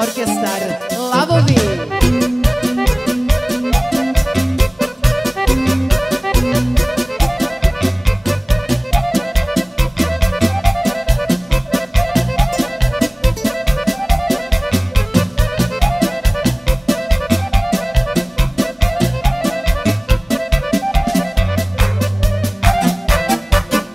orquestrar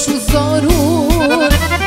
odeš u zoru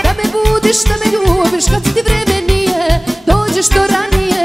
Da me budiš, da me ljubiš Kad ti vreme nije, dođeš to ranije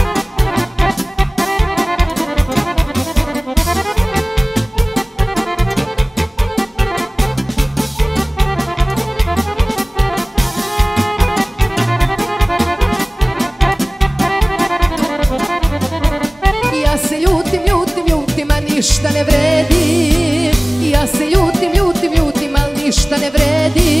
de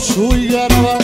Šujanova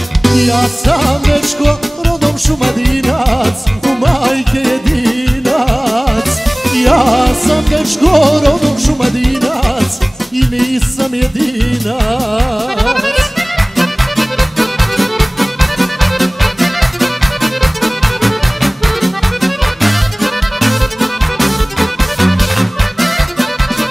Ja sam dečko rodom šumadinac U majke jedinac. Ja sam dečko rodom šumadinac I nisam jedinac.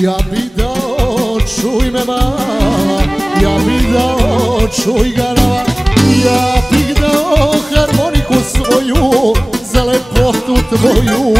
Ja bi dao, čuj me malo noću igrala Ja bih dao harmoniku svoju Za lepotu tvoju.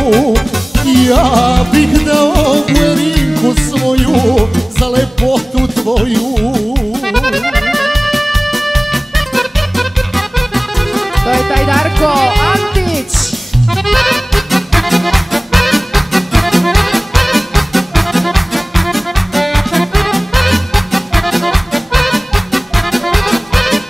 Ja bih dao guerinku svoju Za lepotu tvoju.